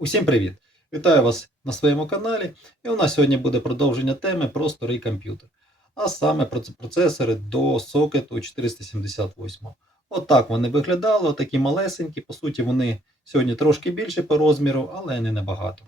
Усім привіт! Вітаю вас на своєму каналі. І у нас сьогодні буде продовження теми про старий комп'ютер, а саме про процесори до сокету 478. Отак вони виглядали, отакі малесенькі. По суті, вони сьогодні трошки більші по розміру, але не набагато.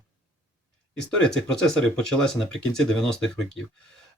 Історія цих процесорів почалася наприкінці 90-х років.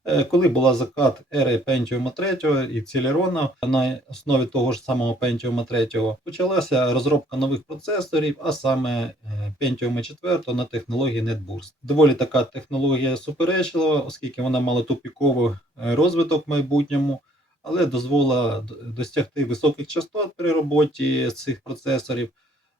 Е, Коли була закат ери Pentium 3 і Celeron на основі того ж самого Pentium 3, почалася розробка нових процесорів, а саме Pentium 4 на технології NetBurst. Доволі така технологія суперечлива, оскільки вона мала тупіковий е, розвиток в майбутньому, але дозволила досягти високих частот при роботі цих процесорів,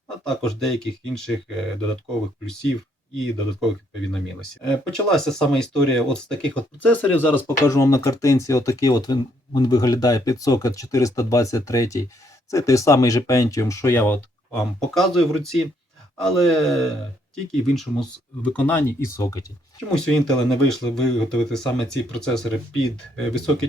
а також деяких інших е, додаткових плюсів і додаткових відповідно мінусів. Е, Почалася саме історія от з таких от процесорів. Зараз покажу вам на картинці. Отакий от він, він виглядає під сокет 423. Це той самий же Pentium, що я от вам показую в руці, але тільки в іншому виконанні і сокеті. Чомусь у Intel не вийшли виготовити саме ці процесори під е, високі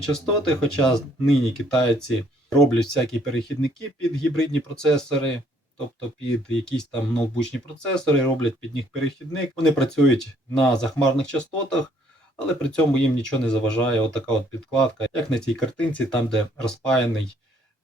частоти, хоча нині китайці роблять всякі перехідники під гібридні процесори. Тобто під якісь там ноутбучні процесори, роблять під них перехідник. Вони працюють на захмарних частотах, але при цьому їм нічого не заважає. Отака от підкладка, як на цій картинці, там, де розпаяний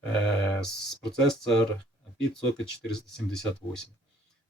е, процесор під сокет 478.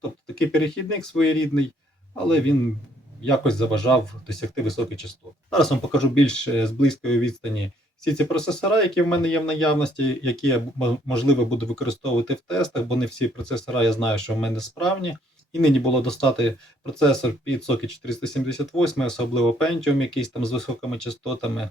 Тобто такий перехідник своєрідний, але він якось заважав досягти високих частот. Зараз вам покажу більш е, з близької відстані всі ці процесора, які в мене є в наявності, які я можливо буду використовувати в тестах, бо не всі процесора я знаю, що в мене справні. І нині було достати процесор під сокет 478, особливо Pentium, якийсь там з високими частотами.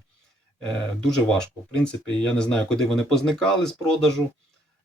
Е, дуже важко. В принципі, я не знаю, куди вони позникали з продажу,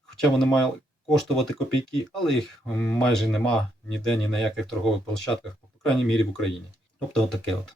хоча вони мали коштувати копійки, але їх майже нема ніде, ні на яких торгових площадках, по крайній мірі в Україні. Тобто, отаке от.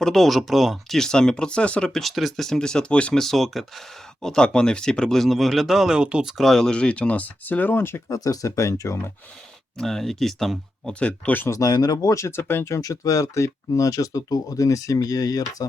Продовжу про ті ж самі процесори під 478 сокет. Отак вони всі приблизно виглядали. Отут з краю лежить у нас сілерончик, а це все. Е, Якийсь там, оцей точно знаю, не робочий, це Pentium 4 на частоту 1,7 ГГц.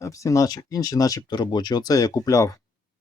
А всі наче, інші начебто робочі. Оце я купляв,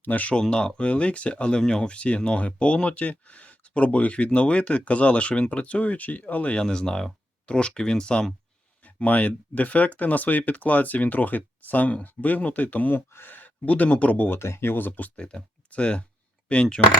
знайшов на OLX, але в нього всі ноги погнуті. Спробую їх відновити. Казали, що він працюючий, але я не знаю. Трошки він сам має дефекти на своїй підкладці, він трохи сам вигнутий, тому будемо пробувати його запустити. Це Pentium.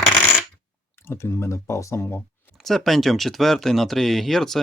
От він в мене впав самого. Це Pentium 4 на 3 ГГц,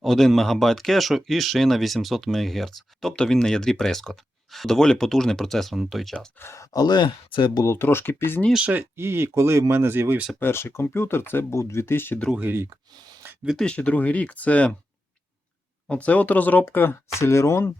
1 МБ кешу і шина 800 МГц. Тобто він на ядрі Prescott. Доволі потужний процесор на той час. Але це було трошки пізніше, і коли в мене з'явився перший комп'ютер, це був 2002 рік. 2002 рік це оце от розробка Celeron.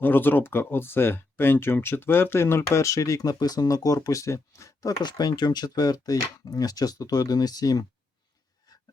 Розробка оце Pentium 4, 01 рік написано на корпусі. Також Pentium 4 з частотою 1,7.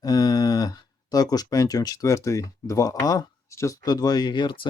Е, також Pentium 4 2A з частотою 2 ГГц.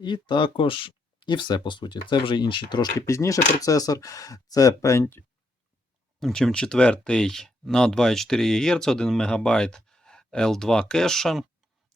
І також, і все по суті. Це вже інший трошки пізніше процесор. Це Pentium 4 на 2,4 ГГц, 1 МБ L2 кеша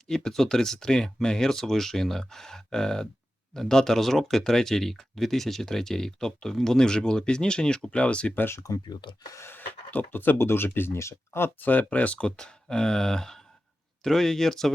і 533 МГц шиною. Дата розробки третій рік, 2003 рік. Тобто вони вже були пізніше, ніж купляли свій перший комп'ютер. Тобто це буде вже пізніше. А це Prescott е, 3 ГГц,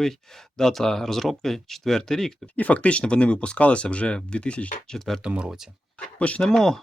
дата розробки 4 рік. І фактично вони випускалися вже в 2004 році. Почнемо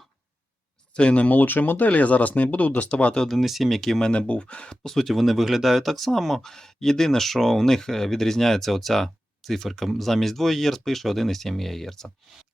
цієї наймолодшої моделі. Я зараз не буду доставати 1.7, який в мене був. По суті, вони виглядають так само. Єдине, що у них е, відрізняється оця циферка. Замість 2 ГГц пише 1,7 ГГц.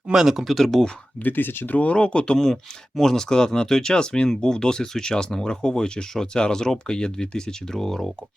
У мене комп'ютер був 2002 року, тому можна сказати, на той час він був досить сучасним, враховуючи, що ця розробка є 2002 року.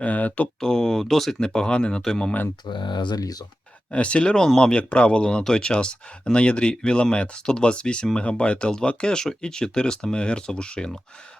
Е, Тобто досить непоганий на той момент е, залізо. Е, Celeron мав, як правило, на той час на ядрі Willamette 128 МБ L2 кешу і 400 МГц шину.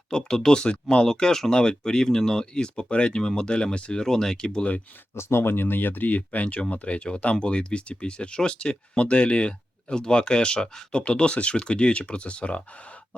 Тобто досить мало кешу, навіть порівняно із попередніми моделями Celeron, які були засновані на ядрі Pentium 3. Там були і 256 моделі L2 кеша, тобто досить швидкодіючі процесора.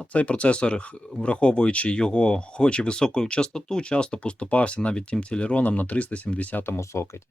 Цей процесор, враховуючи його, хоч і високу частоту, часто поступався навіть тим Celeron на 370 сокеті.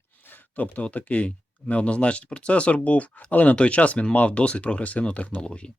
Тобто, отакий неоднозначний процесор був, але на той час він мав досить прогресивну технологію.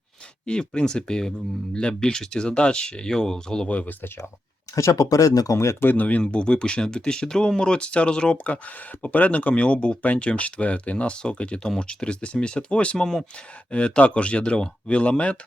І, в принципі, для більшості задач його з головою вистачало. Хоча попередником, як видно, він був випущений у 2002 році, ця розробка. Попередником його був Pentium 4 на сокеті тому ж 478. Е, Також ядро Willamette.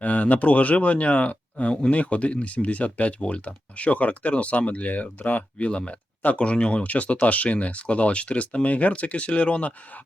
Е, Напруга живлення е, у них 1,75 вольта, що характерно саме для ядра Willamette. Також у нього частота шини складала 400 МГц, як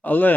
але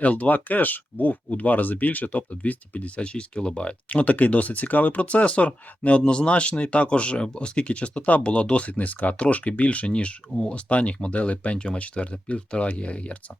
е, L2 кеш був у два рази більше, тобто 256 кБ. Отакий досить цікавий процесор, неоднозначний, також, е, оскільки частота була досить низька, трошки більше, ніж у останніх моделей Pentium 4, 1,5 ГГц.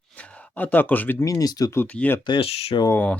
А також відмінністю тут є те, що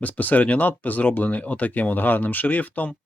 безпосередньо надпис зроблений отаким от гарним шрифтом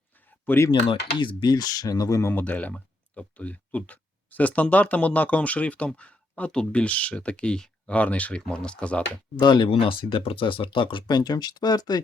порівняно із більш новими моделями. Тобто тут все стандартним однаковим шрифтом, а тут більш такий гарний шрифт, можна сказати. Далі у нас йде процесор також Pentium 4 е,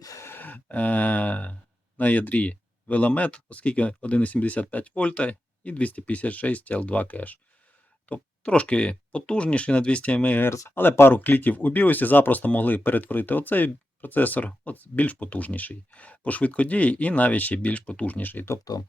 на ядрі Willamette, оскільки 1,75 вольта і 256 L2 кеш. Тобто трошки потужніший на 200 МГц, але пару кліків у BIOS запросто могли перетворити оцей процесор от, більш потужніший по швидкодії і навіть ще більш потужніший. Тобто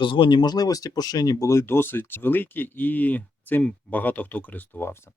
розгонні можливості по шині були досить великі і цим багато хто користувався.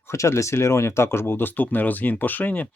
Хоча для сілеронів також був доступний розгін по шині, е,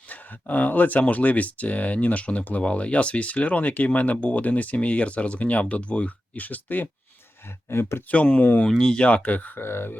але ця можливість е, ні на що не впливала. Я свій сілерон, який в мене був 1,7 ГГц, розганяв до 2,6 Е, При цьому ніяких е,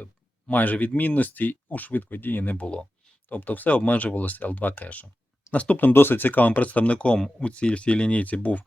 майже відмінностей у швидкодії не було. Тобто все обмежувалося L2 кешем. Наступним досить цікавим представником у цій всій лінійці був е,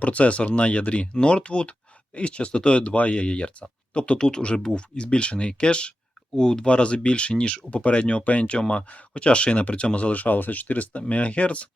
процесор на ядрі Northwood із частотою 2 ГГц. Тобто тут вже був і збільшений кеш у два рази більше, ніж у попереднього Pentium, хоча шина при цьому залишалася 400 МГц,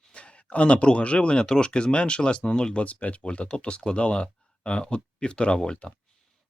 а напруга живлення трошки зменшилась на 0,25 вольта, тобто складала е, от 1,5 вольта.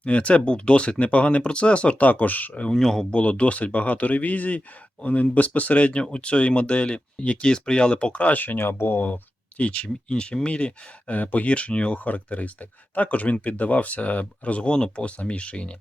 Е, Це був досить непоганий процесор. Також е, у нього було досить багато ревізій безпосередньо у цій моделі, які сприяли покращенню або тій чи іншій мірі е, погіршенню його характеристик. Також він піддавався розгону по самій шині,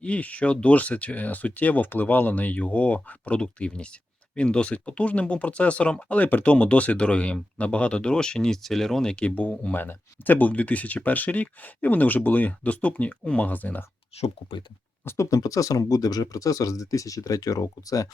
і що досить е, суттєво впливало на його продуктивність. Він досить потужним був процесором, але при тому досить дорогим, набагато дорожче, ніж Celeron, який був у мене. Це був 2001 рік, і вони вже були доступні у магазинах, щоб купити. Наступним процесором буде вже процесор з 2003 року. Це е,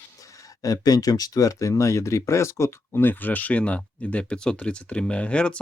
Pentium 4 на ядрі Prescott. У них вже шина йде 533 МГц,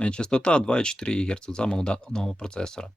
е, частота 2,4 ГГц замову даного процесора.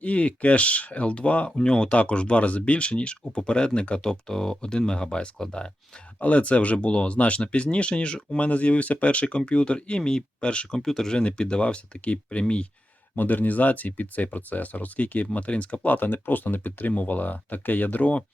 І кеш L2 у нього також в два рази більше, ніж у попередника, тобто 1 МБ складає. Але це вже було значно пізніше, ніж у мене з'явився перший комп'ютер, і мій перший комп'ютер вже не піддавався такій прямій модернізації під цей процесор, оскільки материнська плата не просто не підтримувала таке ядро,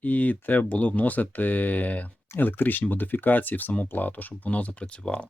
і треба було вносити електричні модифікації в саму плату, щоб воно запрацювало.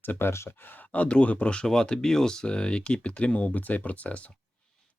Це перше. А друге, прошивати BIOS, е, який підтримував би цей процесор.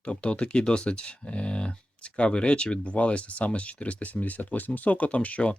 Тобто, такі досить е, цікаві речі відбувалися саме з 478 сокотом, що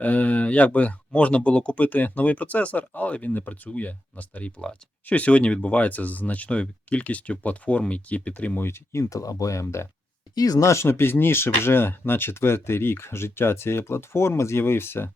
е, якби можна було купити новий процесор, але він не працює на старій платі. Що сьогодні відбувається з значною кількістю платформ, які підтримують Intel або AMD. І значно пізніше, вже на четвертий рік життя цієї платформи, з'явився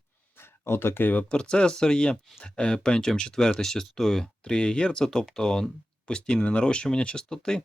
отакий от процесор є е, Pentium 4 з частотою 3 ГГц, тобто постійне нарощування частоти,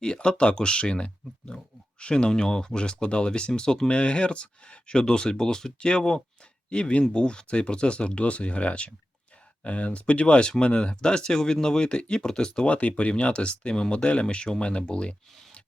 і, а також шини. Ну, Шина в нього вже складала 800 МГц, що досить було суттєво, і він був цей процесор досить гарячим. Е, Сподіваюсь, в мене вдасться його відновити і протестувати, і порівняти з тими моделями, що у мене були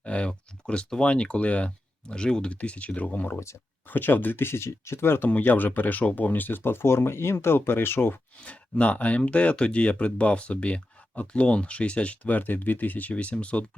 в користуванні, коли я жив у 2002 році. Хоча в 2004 я вже перейшов повністю з платформи Intel, перейшов на AMD, тоді я придбав собі Athlon 64 2800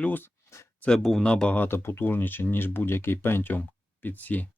Це був набагато потужніший, ніж будь-який Pentium під ці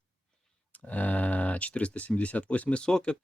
е, 478 сокет.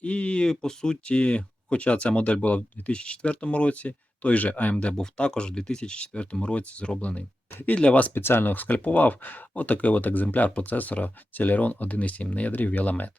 І по суті, хоча ця модель була в 2004 році, той же AMD був також в 2004 році зроблений. І для вас спеціально скальпував отакий от екземпляр процесора Celeron 1.7 на ядрі Willamette.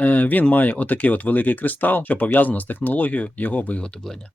Е, Він має отакий от великий кристал, що пов'язано з технологією його виготовлення,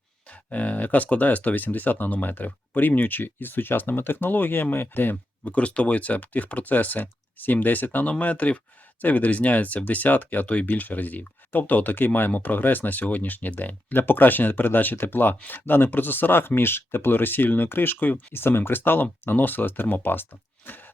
е, яка складає 180 нанометрів. Порівнюючи із сучасними технологіями, де використовуються тих процеси 7-10 нанометрів, Це відрізняється в десятки, а то й більше разів. Тобто, отакий маємо прогрес на сьогоднішній день. Для покращення передачі тепла в даних процесорах між теплорозсіювальною кришкою і самим кристалом наносилась термопаста.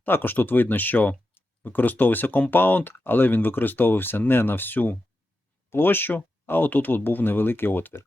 Також тут видно, що використовувався компаунд, але він використовувався не на всю площу, а отут от був невеликий отвір.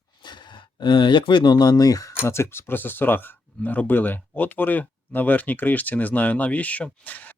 Е, Як видно, на них на цих процесорах робили отвори на верхній кришці, не знаю навіщо.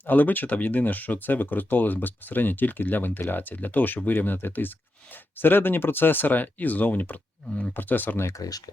Але вичитав єдине, що це використовувалось безпосередньо тільки для вентиляції, для того, щоб вирівняти тиск всередині процесора і ззовні процесорної кришки.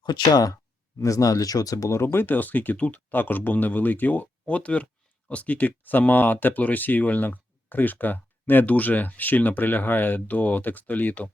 Хоча не знаю, для чого це було робити, оскільки тут також був невеликий отвір, оскільки сама теплорозсіювальна кришка не дуже щільно прилягає до текстоліту,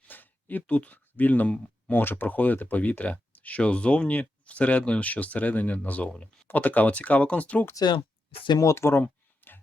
і тут вільно може проходити повітря що ззовні всередину, що зсередини назовні. Отака от цікава конструкція з цим отвором,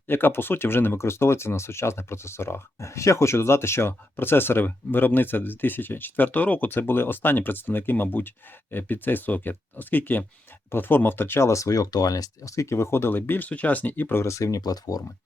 яка по суті вже не використовується на сучасних процесорах. Ще хочу додати, що процесори виробництва 2004 року це були останні представники, мабуть, е, під цей сокет, оскільки платформа втрачала свою актуальність, оскільки виходили більш сучасні і прогресивні платформи.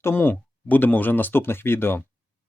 Тому будемо вже в наступних відео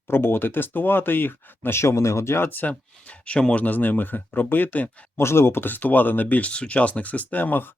пробувати тестувати їх, на що вони годяться, що можна з ними робити. Можливо, потестувати на більш сучасних системах,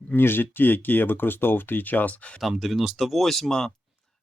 ніж ті, які я використовував в той час. Там 98,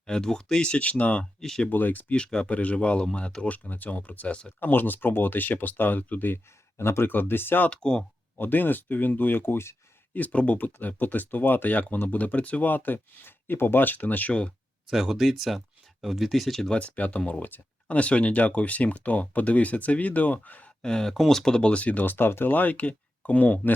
е, 2000 і ще була XP, переживала в мене трошки на цьому процесорі. А можна спробувати ще поставити туди, наприклад, десятку, 11 вінду якусь, і спробувати потестувати, як воно буде працювати, і побачити, на що це годиться в 2025 році. А на сьогодні дякую всім, хто подивився це відео. Е, Кому сподобалось відео, ставте лайки. Кому не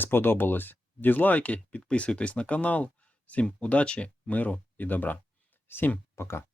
сподобалось, дізлайки, підписуйтесь на канал. Всім удачі, миру і добра. Всім пока.